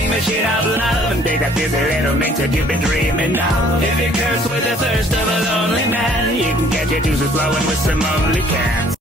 dream of shit out loud And days that feel the little minx that you've been dreaming of. If you're cursed with the thirst of a lonely man You can catch your juices flowing with some only cans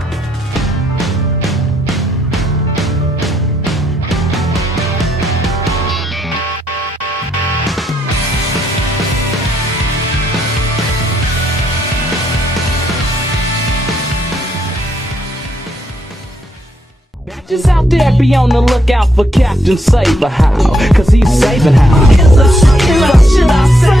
Just out there, be on the lookout for Captain Saberhow, cause he's saving how. In the, in the